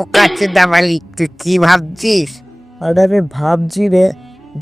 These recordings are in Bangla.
পোকাচোদা মালিক তুই কি ভাবছিস? আরে আমি ভাবছি রে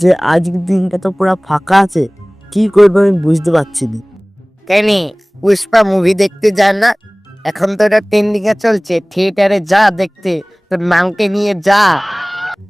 যে আজকের দিনটা তো পুরো ফাঁকা আছে কি করব আমি বুঝতে পারছি না। কেন পুষ্পা মুভি দেখতে যা না? এখন তো এটা ট্রেন্ডিংয়ে চলছে থিয়েটারে যা দেখতে তোর মাংকে নিয়ে যা।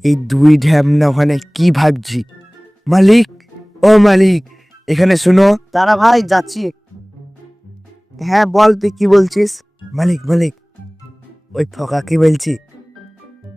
এই দুই ঢ্যামনা ওখানে কি ভাবছি? মালিক ও মালিক এখানে শুনো। তারা ভাই যাচ্ছি। হ্যাঁ বল তুই কি বলছিস? মালিক মালিক ওই ফকা কি বলছি।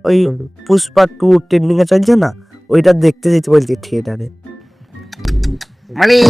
ওই পুষ্পা টু ট্রেন্ডিং এ চলছে না ওইটা দেখতে যেতে বলছি থিয়েটারে মালিক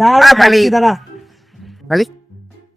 দাঁড়া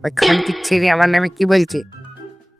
ওই খানকির ছেড়ে আমার নামে কি বলছে?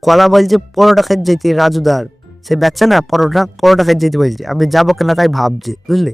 কলা বলছে পরোটা খেতে যেতে রাজুদার সে বেচছে না পরোটা পরোটা খেতে যেতে বলছে। আমি যাব কেনা তাই ভাবছি বুঝলি?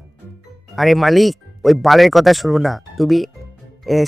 আরে মালিক ওই বালের কথা শুনব না। তুমি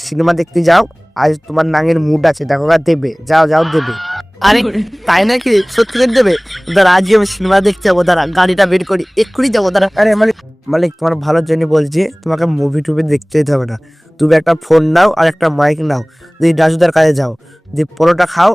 সিনেমা দেখতে যাও আজ তোমার নাঙের মুড আছে দেখো আর দেবে যাও যাও দেবে। আরে তাই নাকি সত্যি করে দেবে? দাঁড়া আজকে আমি সিনেমা দেখতে যাব দাঁড়া গাড়িটা বের করি এক্ষুনি যাব দাঁড়া। আরে মালিক মালিক তোমার ভালোর জন্য বলছি তোমাকে মুভি টুভি দেখতে যেতে হবে না। তুমি একটা ফোন নাও আর একটা মাইক নাও দিয়ে রাজুদার কাছে যাও দিয়ে পরোটা খাও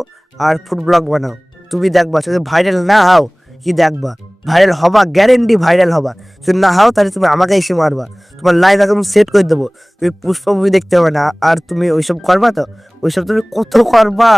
আর ফুড ব্লগ বানাও। তুমি দেখবা যদি ভাইরাল না হাও কি দেখবা? ভাইরাল হবা গ্যারেন্টি ভাইরাল হবা। যদি না হও, তাহলে তুমি আমাকে এসে মারবা। তোমার লাইফ একদম সেট করে দেবো। তুমি পুষ্প মুভি দেখতে হবে না, আর তুমি ওইসব করবা তো? ওইসব তুমি কত করবা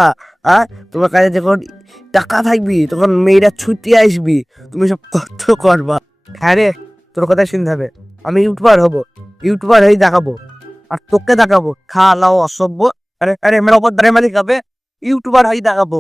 আর তোমার কাছে যখন টাকা থাকবি, তখন মেয়েরা ছুটি আসবি, তুমি সব কত করবা? হ্যাঁ রে, তোর কথা শুনতে হবে। আমি ইউটিউবার হব ইউটিউবার হয়ে দেখাবো। আর তোকে দেখাবো খা লাও অসভ্য। আরে আরে মেরা ওপর দাঁড়িয়ে মালিক হবে ইউটিউবার হয়ে দেখাবো।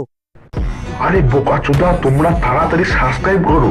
আরে বোকা চোদা তোমরা তাড়াতাড়ি সাবস্ক্রাইব করো।